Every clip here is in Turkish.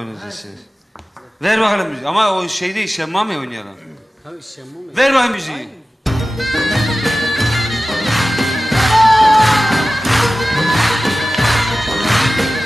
oynayacaksınız. Ver bakalım müziği. Ama o şey değil, şemmame oynayalım. Tabii şemmu mu? Ver bakayım müziği.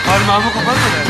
Parmağımı kapatma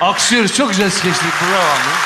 Aksıyoruz. Çok güzel skeçlik. Bravo abi.